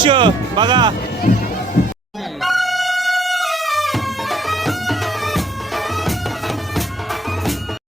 अविस्मरणीय दृश्य बघा.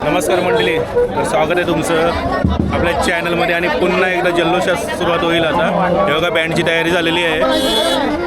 नमस्कार मंडळी तर स्वागत आहे तुमचं आपल्या चॅनलमध्ये आणि पुन्हा एकदा जल्लोषात सुरुवात होईल आता. योगा बँडची तयारी झालेली आहे.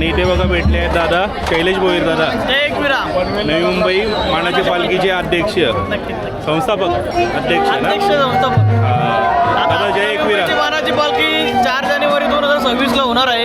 आणि इथे बघा भेटले आहेत दादा शैलेश भोईर दादा. नवी मुंबई मानाचे पालखीचे अध्यक्ष. संस्थापक अध्यक्ष ना? अध्यक्ष संस्थापक. दादा जय एकविरा मानाची पालखी चार जानेवारी दोन हजार सव्वीसला होणार आहे.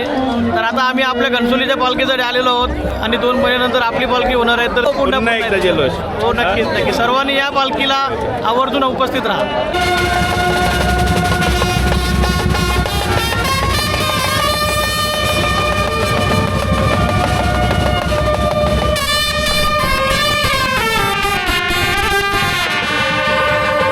तर आता आम्ही आपल्या घनसोलीच्या पालखीसाठी आलेलो आहोत आणि दोन महिन्यानंतर आपली पालखी होणार आहे. तर पुन्हा एकदा जल्लोष. हो नक्कीच नक्की सर्वांनी या पालखीला आवर्जून उपस्थित राहा.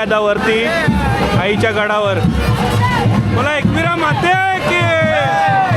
मर्यादावरती आईच्या गडावर. मला एकविरा माते की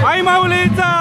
आई माऊलीचा.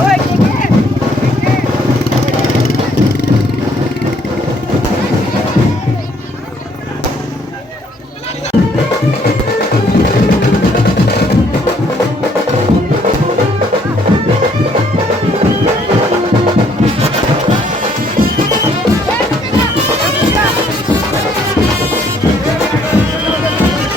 Oi, quem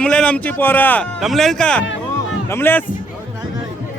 दमलेन आमची पोरा. दमलेन का? दमलेस?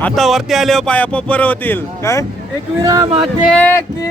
आता वरती आले हो पाया पोपर होतील. काय? एकविरा माते की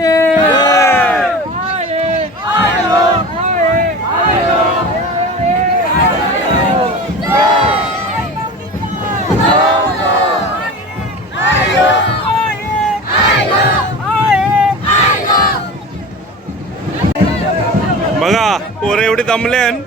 बघा पोरं एवढे दमलेन.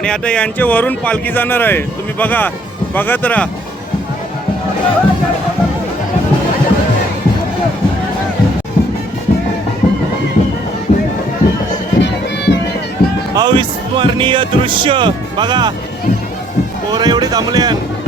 आणि आता यांचे वरून पालखी जाणार आहे. तुम्ही बघा बघत राहा. अविस्मरणीय दृश्य. बघा पोरं एवढे आहे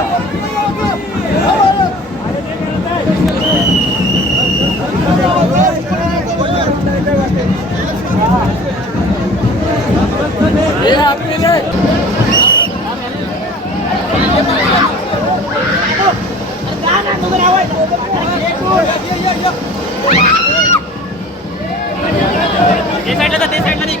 साईडला जा, ते साईडला निघ.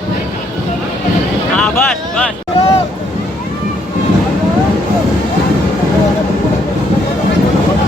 हा बस बस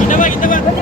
इथं बघ इथं बघ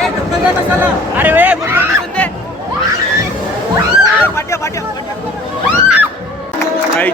अरे वे पाट्या पाट्या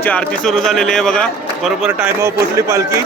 पालखीची आरती सुरू झालेली आहे बघा. बरोबर टायमावर पोचली पालखी.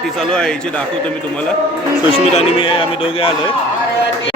आरती चालू आहे याची दाखवतो मी तुम्हाला. सुष्मित आणि मी आहे आम्ही दोघे आलो आहे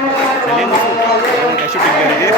अशी shooting आहे.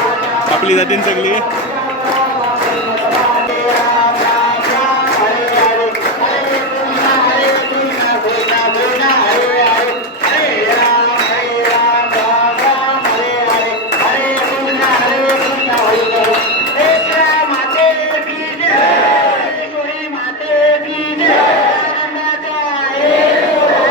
आपली जातीन सगळी.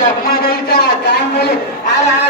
जगमगायचा चांगले आला.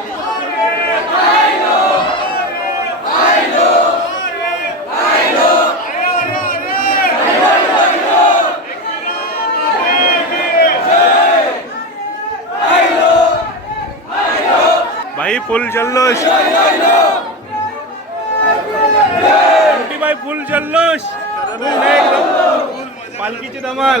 जल्लोष पालखीची धमाल.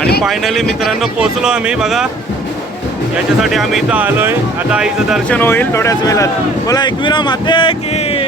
आणि फायनली मित्रांनो पोचलो आम्ही बघा. याच्यासाठी आम्ही इथं आलोय. आता आईचं दर्शन होईल थोड्याच वेळात. बोला एकविरा माते की.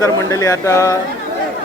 तर मंडळी आता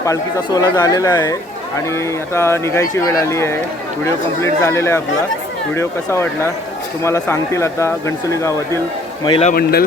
पालखीचा सोहळा झालेला आहे आणि आता निघायची वेळ आली आहे. व्हिडिओ कंप्लीट झालेला आहे आपला. व्हिडिओ कसा वाटला? तुम्हाला सांगतील आता घणसोली गावातील महिला मंडळ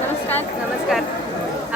नमस्कार नमस्कार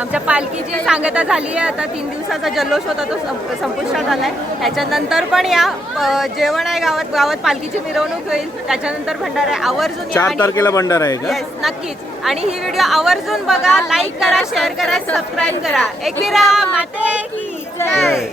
आमच्या पालखीची सांगता झाली आहे आता तीन दिवसाचा जल्लोष होता तो संप- संपुष्टात आलाय. त्याच्यानंतर पण या जेवण आहे गावात गावात पालखीची मिरवणूक होईल. त्याच्यानंतर भंडारा आहे. आवर्जून चार तारखेला भंडारा आहे येस नक्कीच. आणि ही व्हिडिओ आवर्जून बघा लाईक करा शेअर करा सबस्क्राईब करा. एकविरा माते की जय.